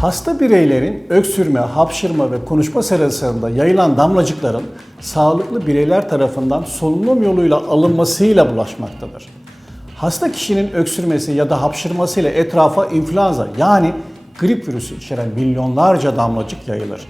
Hasta bireylerin öksürme, hapşırma ve konuşma sırasında yayılan damlacıkların sağlıklı bireyler tarafından solunum yoluyla alınmasıyla bulaşmaktadır. Hasta kişinin öksürmesi ya da hapşırmasıyla etrafa influenza yani grip virüsü içeren milyonlarca damlacık yayılır.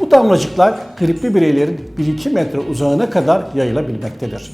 Bu damlacıklar gripli bireylerin 1-2 metre uzağına kadar yayılabilmektedir.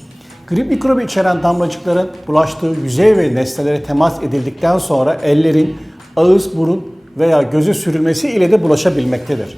Grip mikrobu içeren damlacıkların bulaştığı yüzey ve nesnelere temas edildikten sonra ellerin, ağız, burun veya göze sürülmesi ile de bulaşabilmektedir.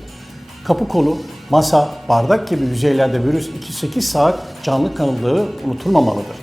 Kapı kolu, masa, bardak gibi yüzeylerde virüs 2-8 saat canlı kanıldığı unutulmamalıdır.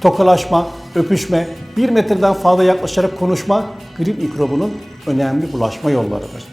Tokalaşma, öpüşme, 1 metreden fazla yaklaşarak konuşma grip mikrobunun önemli bulaşma yollarıdır.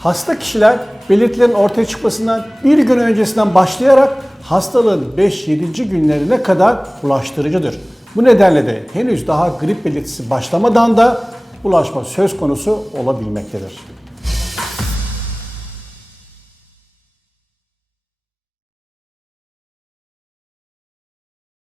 Hasta kişiler belirtilerin ortaya çıkmasından bir gün öncesinden başlayarak hastalığın 5-7. günlerine kadar bulaştırıcıdır. Bu nedenle de henüz daha grip belirtisi başlamadan da bulaşma söz konusu olabilmektedir.